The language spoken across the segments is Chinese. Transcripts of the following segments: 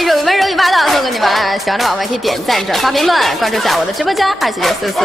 一首温柔与霸道送给你们，喜欢的宝宝们可以点赞、转发、评论，关注一下我的直播间二七九四四。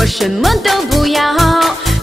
我什么都不要，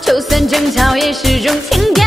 就算争吵也是种情调。